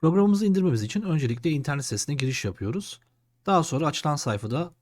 Programımızı indirmemiz için öncelikle internet sitesine giriş yapıyoruz. Daha sonra açılan sayfada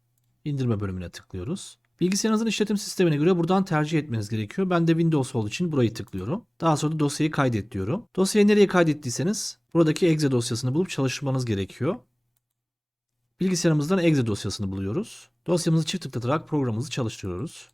indirme bölümüne tıklıyoruz. Bilgisayarınızın işletim sistemine göre buradan tercih etmeniz gerekiyor. Ben de Windows olduğu için burayı tıklıyorum. Daha sonra da dosyayı kaydet diyorum. Dosyayı nereye kaydettiyseniz buradaki exe dosyasını bulup çalıştırmanız gerekiyor. Bilgisayarımızdan exe dosyasını buluyoruz. Dosyamızı çift tıklatarak programımızı çalıştırıyoruz.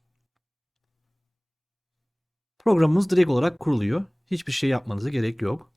Programımız direkt olarak kuruluyor. Hiçbir şey yapmanıza gerek yok.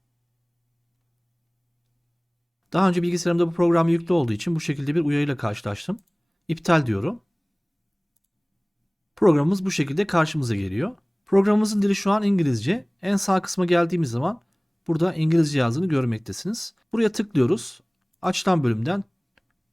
Daha önce bilgisayarımda bu program yüklü olduğu için bu şekilde bir uyarıyla karşılaştım. İptal diyorum. Programımız bu şekilde karşımıza geliyor. Programımızın dili şu an İngilizce. En sağ kısma geldiğimiz zaman burada İngilizce yazdığını görmektesiniz. Buraya tıklıyoruz. Açılan bölümden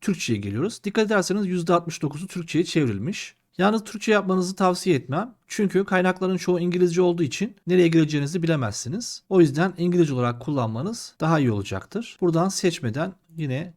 Türkçe'ye geliyoruz. Dikkat ederseniz %69'u Türkçe'ye çevrilmiş. Yalnız Türkçe yapmanızı tavsiye etmem. Çünkü kaynakların çoğu İngilizce olduğu için nereye gireceğinizi bilemezsiniz. O yüzden İngilizce olarak kullanmanız daha iyi olacaktır. Buradan seçmeden yine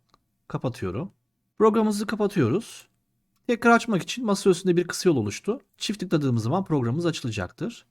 kapatıyorum. Programımızı kapatıyoruz. Tekrar açmak için masa üstünde bir kısa yol oluştu. Çift tıkladığımız zaman programımız açılacaktır.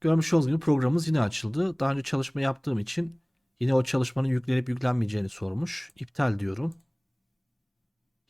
Görmüş olduğunuz gibi programımız yine açıldı. Daha önce çalışma yaptığım için yine o çalışmanın yüklenip yüklenmeyeceğini sormuş. İptal diyorum.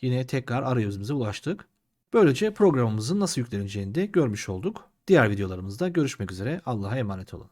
Yine tekrar arayüzümüze ulaştık. Böylece programımızın nasıl yükleneceğini de görmüş olduk. Diğer videolarımızda görüşmek üzere. Allah'a emanet olun.